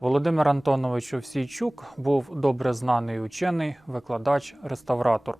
Володимир Антонович Овсійчук був добре знаний учений, викладач, реставратор.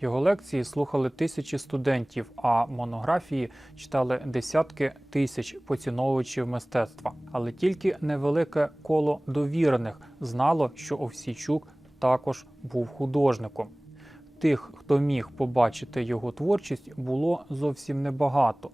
Його лекції слухали тисячі студентів, а монографії читали десятки тисяч поціновувачів мистецтва. Але тільки невелике коло довірених знало, що Овсійчук також був художником. Тих, хто міг побачити його творчість, було зовсім небагато.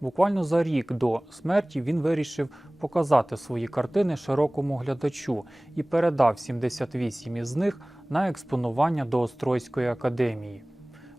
Буквально за рік до смерті він вирішив показати свої картини широкому глядачу і передав 78 із них на експонування до Острозької академії.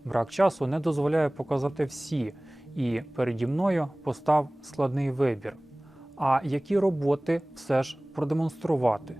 Брак часу не дозволяє показати всі, і переді мною постав складний вибір. А які роботи все ж продемонструвати?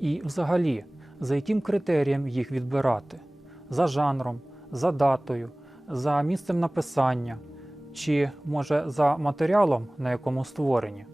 І взагалі, за яким критерієм їх відбирати? За жанром, за датою, за місцем написання, чи може за матеріалом, на якому створені?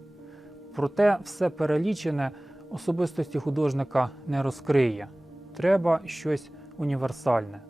Проте все перелічене особистості художника не розкриє. Треба щось універсальне.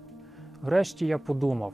Врешті я подумав: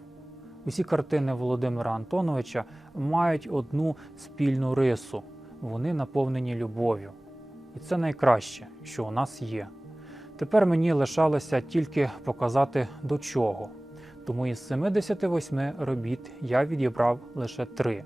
усі картини Володимира Антоновича мають одну спільну рису вони наповнені любов'ю. І це найкраще, що у нас є. Тепер мені лишалося тільки показати до чого. Тому із 78 робіт я відібрав лише три.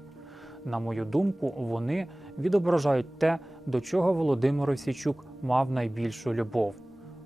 На мою думку, вони відображають те, до чого Володимир Осічук мав найбільшу любов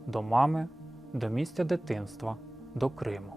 до мами, до місця дитинства, до Криму.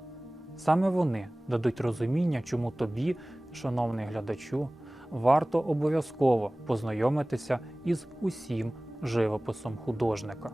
Саме вони дадуть розуміння, чому тобі, шановний глядачу, варто обов'язково познайомитися із усім живописом художника.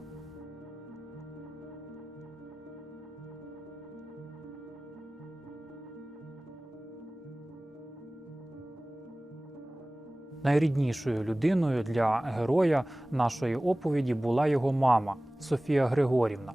Найріднішою людиною для героя нашої оповіді була його мама Софія Григорівна.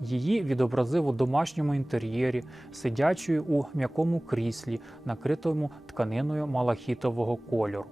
Її відобразив у домашньому інтер'єрі, сидячою у м'якому кріслі, накритому тканиною малахітового кольору.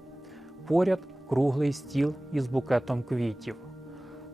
Поряд круглий стіл із букетом квітів.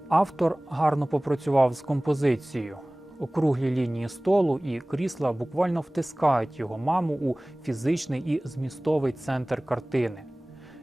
Автор гарно попрацював з композицією. Округлі лінії столу і крісла буквально втискають його маму у фізичний і змістовий центр картини.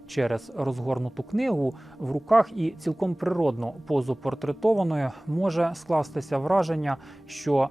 Через розгорнуту книгу в руках і цілком природну позу портретованої може скластися враження, що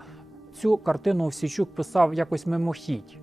цю картину Овсійчук писав якось мимохідь.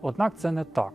Однак це не так.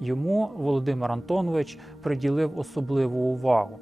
Йому Володимир Антонович приділив особливу увагу.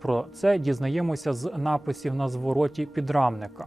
Про це дізнаємося з написів на звороті підрамника.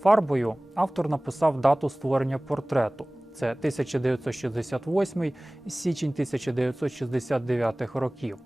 Фарбою автор написав дату створення портрету. Це 1968 січень 1969 років.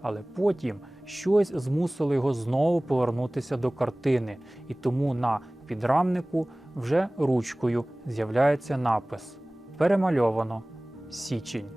Але потім щось змусило його знову повернутися до картини, і тому на підрамнику вже ручкою з'являється напис Перемальовано січень,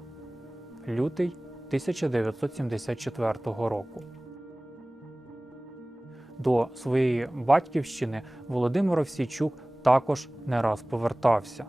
лютий 1974 року. До своєї батьківщини Володимир Овсійчук також не раз повертався.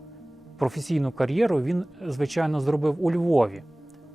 Професійну кар'єру він, звичайно, зробив у Львові,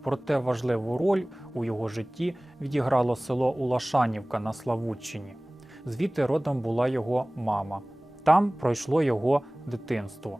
проте важливу роль у його житті відіграло село Улашанівка на Славутчині. Звідти родом була його мама. Там пройшло його дитинство.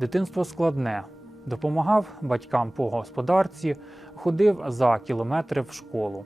Дитинство складне. Допомагав батькам по господарці, ходив за кілометри в школу.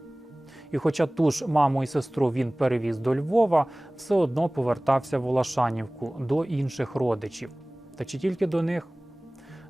І хоча ту ж маму і сестру він перевіз до Львова, все одно повертався в Улашанівку до інших родичів. Та чи тільки до них?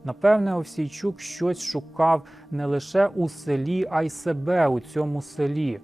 Напевне, Овсійчук щось шукав не лише у селі, а й себе у цьому селі.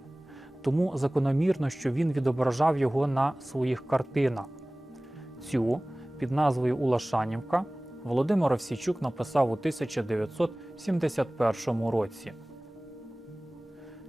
Тому закономірно, що він відображав його на своїх картинах. Цю під назвою Улашанівка Володимир Овсійчук написав у 1971 році.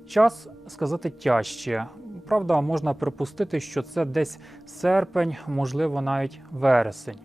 Час сказати тяжче. Правда, можна припустити, що це десь серпень, можливо, навіть вересень.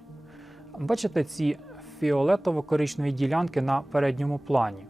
Бачите ці фіолетово-коричневі ділянки на передньому плані.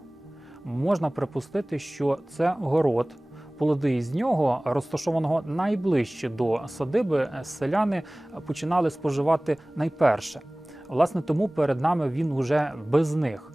Можна припустити, що це город. Плоди із нього, розташованого найближче до садиби, селяни починали споживати найперше. Власне, тому перед нами він уже без них.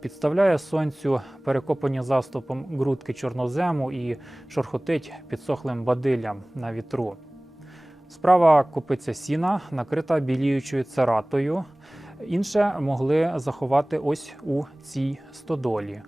Підставляє сонцю перекопані заступом грудки чорнозему і шорхотить підсохлим бадиллям на вітру. Справа копиця сіна, накрита біліючою цератою. Інше могли заховати ось у цій стодолі.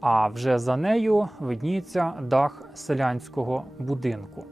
А вже за нею видніється дах селянського будинку.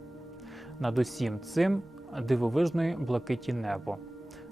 над усім цим дивовижної блакиті небо.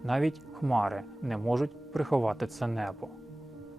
Навіть хмари не можуть приховати це небо.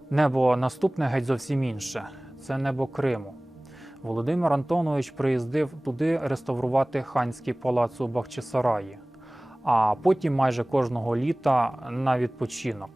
Небо наступне геть зовсім інше це небо Криму. Володимир Антонович приїздив туди реставрувати ханський палац у Бахчисараї, а потім майже кожного літа на відпочинок.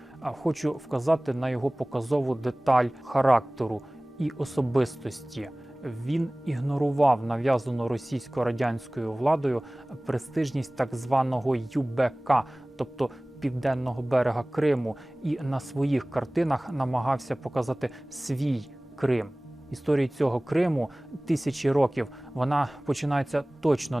Хочу вказати на його показову деталь характеру і особистості. Він ігнорував нав'язану російсько-радянською владою престижність так званого ЮБК, тобто південного берега Криму, і на своїх картинах намагався показати свій Крим. Історії цього Криму тисячі років вона починається точно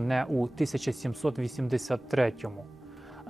не у 1783-му.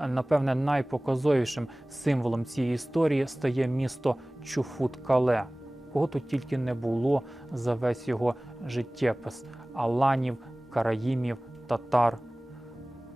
Напевне, найпоказовішим символом цієї історії стає місто Чуфут-Кале. Кого тут тільки не було за весь його життєпис аланів, караїмів, татар.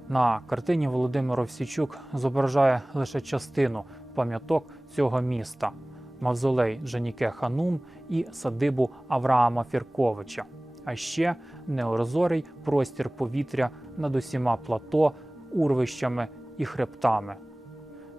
На картині Володимир Овсійчук зображає лише частину пам'яток цього міста мавзолей Джаніке Ханум і садибу Авраама Фірковича, а ще неозорий простір повітря над усіма плато, урвищами і хребтами.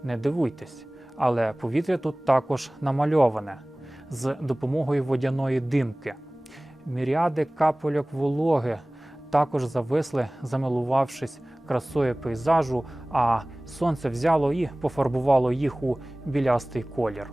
Не дивуйтесь, але повітря тут також намальоване з допомогою водяної димки. Міріади капельок вологи також зависли, замилувавшись красою пейзажу, а сонце взяло і пофарбувало їх у білястий колір.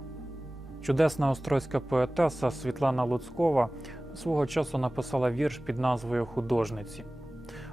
Чудесна острозька поетеса Світлана Луцкова свого часу написала вірш під назвою Художниці.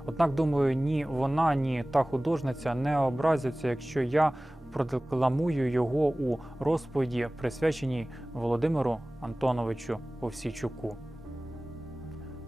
Однак, думаю, ні вона, ні та художниця не образяться, якщо я продекламую його у розповіді, присвяченій Володимиру Антоновичу Овсійчуку.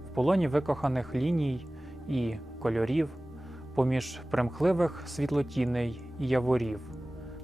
В полоні викоханих ліній і кольорів, поміж примхливих світлотіней і яворів,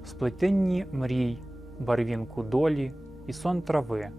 в сплетенні мрій, барвінку долі і сон трави,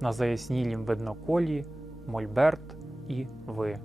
на заяснілім видноколі, мольберт і ви.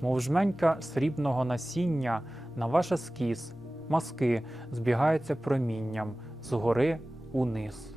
Мов жменька срібного насіння на ваш ескіз, маски збігаються промінням згори униз.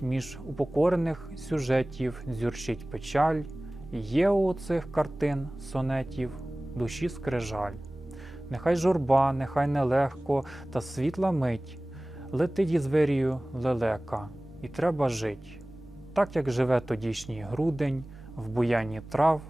Між упокорених сюжетів дзюрчить печаль, є у цих картин сонетів душі скрижаль. Нехай журба, нехай нелегко, та світла мить летить із вирію лелека, і треба жить. Так як живе тодішній грудень, в буянні трав,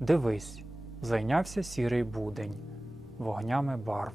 дивись, зайнявся сірий будень вогнями барв.